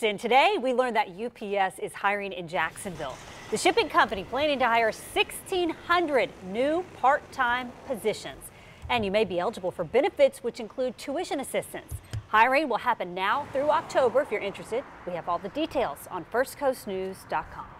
And today we learned that UPS is hiring in Jacksonville. The shipping company planning to hire 1,600 new part-time positions. And you may be eligible for benefits which include tuition assistance. Hiring will happen now through October. If you're interested, we have all the details on firstcoastnews.com.